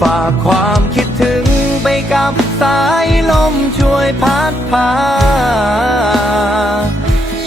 ฝากความคิดถึงไปกับสายลมช่วยพัดพา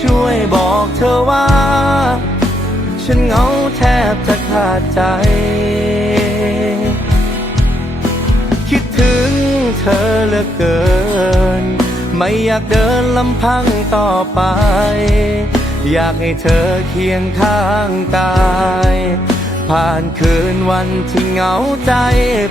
ช่วยบอกเธอว่า ฉันเหงาแทบจะขาดใจ คิดถึงเธอเหลือเกิน ไม่อยากเดินลำพังต่อไป อยากให้เธอเคียงข้างกาย ผ่านคืนวันที่เหงาใจ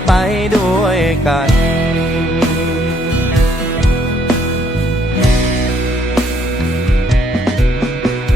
ไปด้วยกัน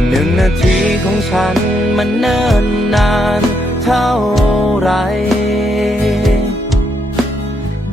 หนึ่งนาทีของฉันมันเนิ่นนานเท่าไร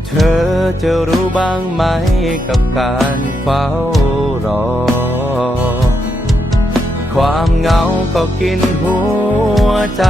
เธอจะรู้บ้างไหมกับการเฝ้ารอ ความเหงาก็กินหัวใจ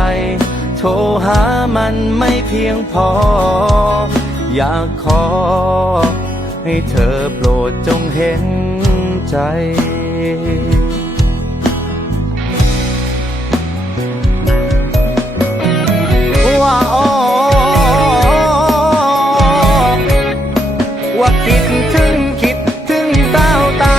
โทรหามันไม่เพียงพอ อยากขอ ให้เธอโปรดจงเห็นใจ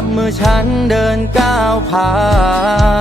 จับมือฉันเดินก้าวผ่า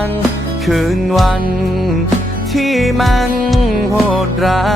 น คืนวันที่มันโหดร้า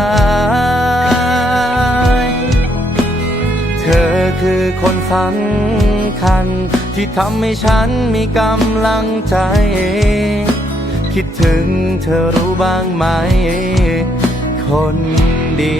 ย เธอคือคนสำคัญ ที่ทำให้ฉันมีกำลังใจ คิดถึงเธอรู้บ้างไหม คนดี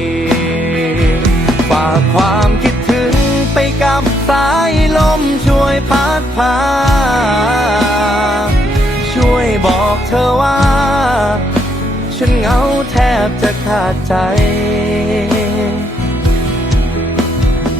ฝากความคิด สายลมช่วยพัดพา ช่วยบอกเธอว่า ฉันเหงาแทบจะขาดใจ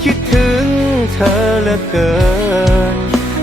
คิดถึงเธอเหลือเกิน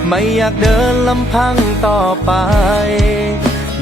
ไม่อยากเดินลำพังต่อไป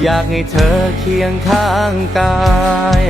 อยากให้เธอเคียงข้างกาย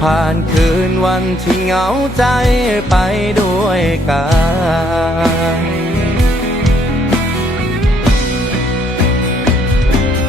ผ่านคืนวันที่เหงาใจไปด้วยกัน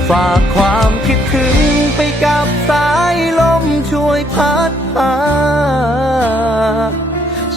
ฝากความคิดถึงไปกับสายลมช่วยพัดพา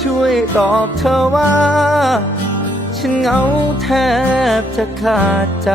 ช่วยบอกเธอว่า ฉันเหงาแทบจะขาดใจ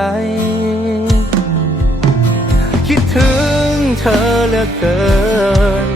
คิดถึงเธอเหลือเกิน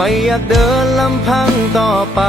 ไม่อยากเดินลำพังต่อไป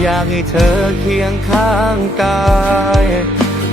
อยากให้เธอเคียงข้างกาย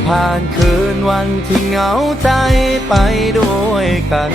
ผ่านคืนวันที่เหงาใจไปด้วยกัน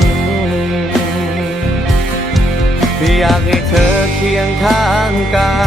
อยากให้เธอเคียงข้างกา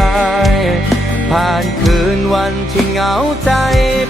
ย ผ่านคืนวันที่เหงาใจ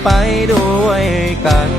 ไปด้วยกัน